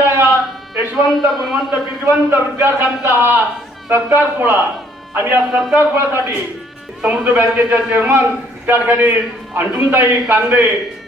आजच्या या यशवंत गुणवंत कीर्तिवंत विद्यार्थ्यांचा हा सत्कार सोहळा आणि या सत्कार सोहळ्यासाठी समृद्ध बँकेच्या चेअरमन त्या ठिकाणी अंजुमताई कांदे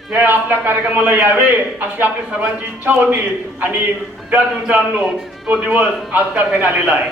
हे आपल्या कार्यक्रमाला यावे अशी आपली सर्वांची इच्छा होती आणि विद्यार्थी मित्रांनो तो दिवस आज त्या ठिकाणी आलेला आहे.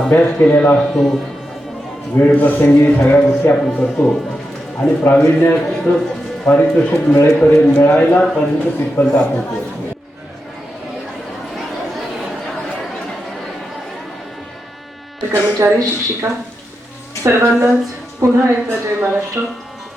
अभ्यास केलेला असतो वेळप्रसंगी सगळ्या गोष्टी आपण करतो. आणि प्रावीण्याचं पारितोषिक मिळेपर्यंत मिळायला पर्यंत तिथपर्यंत आपण पोहोचतो. कर्मचारी शिक्षिका सर्वांनाच पुन्हा एकदा जय महाराष्ट्र.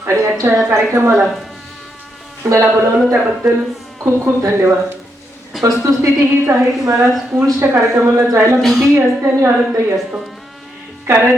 आणि आजच्या या कार्यक्रमाला मला बोलावलं त्याबद्दल खूप खूप धन्यवाद. वस्तुस्थिती हीच आहे की मला स्कूल्सच्या कार्यक्रमाला जायला भीतीही असते आणि आनंदही असतो. कारण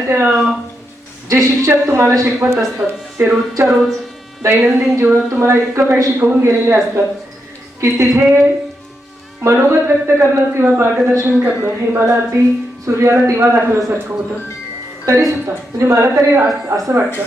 जे शिक्षक तुम्हाला शिकवत असतात ते रोजच्या रोज दैनंदिन जीवनात तुम्हाला इतकं काही शिकवून गेलेले असतात की तिथे मनोगत व्यक्त करणं किंवा मार्गदर्शन करणं हे मला अगदी सूर्याला दिवा दाखवल्यासारखं होतं. तरी सुद्धा म्हणजे मला तरी असं वाटतं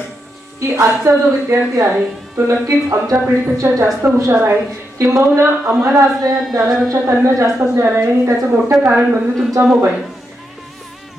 की आजचा जो विद्यार्थी आहे तो नक्कीच आमच्या पिढीपेक्षा जास्त हुशार आहे. किंबहुना आम्हाला असलेल्या ज्ञानापेक्षा त्यांना जास्त ज्ञान आहे. आणि त्याचं मोठं कारण म्हणजे तुमचा मोबाईल.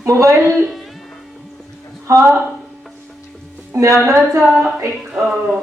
मोबाईल हा ज्ञानाचा एक अं,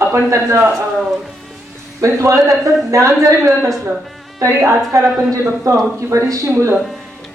आपण त्यांना अं, म्हणजे तुम्हाला त्यातलं ज्ञान जरी मिळत असलं तरी आजकाल आपण जे बघतो आहोत की बरीचशी मुलं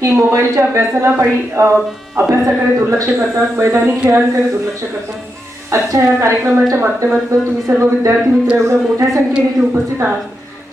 की मोबाईलच्या अभ्यासाला अं, अभ्यासाकडे दुर्लक्ष करतात मैदानी खेळांकडे दुर्लक्ष करतात. आजच्या या कार्यक्रमाच्या माध्यमातून तुम्ही सर्व विद्यार्थी मित्र एवढ्या मोठ्या संख्येने इथे उपस्थित आहात.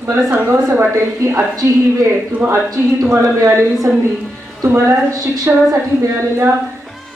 तुम्हाला सांगावंसं वाटेल की आजची ही वेळ किंवा आजची ही तुम्हाला मिळालेली संधी तुम्हाला शिक्षणासाठी मिळालेल्या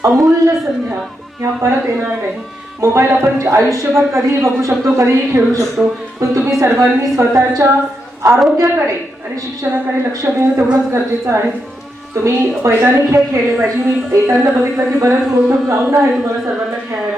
अमूल्य संध्या ह्या परत येणार नाही. मोबाईल आपण आयुष्यभर कधीही बघू शकतो कधीही खेळू शकतो पण तुम्ही सर्वांनी स्वतःच्या आरोग्याकडे आणि शिक्षणाकडे लक्ष देणं तेवढंच गरजेचं आहे. तुम्ही मैदानी खेळ खेळले पाहिजे मी येताना बघितलं की बरंच मोठं ग्राउंड आहे तुम्हाला सर्वांना खेळायला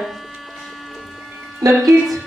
नक्कीच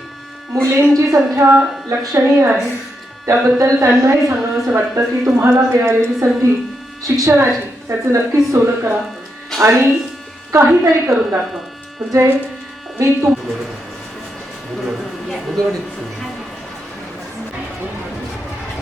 मुलींची संख्या लक्षणीय आहे त्याबद्दल त्यांनाही सांगावं असं वाटतं की तुम्हाला मिळालेली संधी शिक्षणाची त्याचं नक्कीच सोनं करा आणि काहीतरी करून दाखवा म्हणजे मी तुम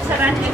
सरांनी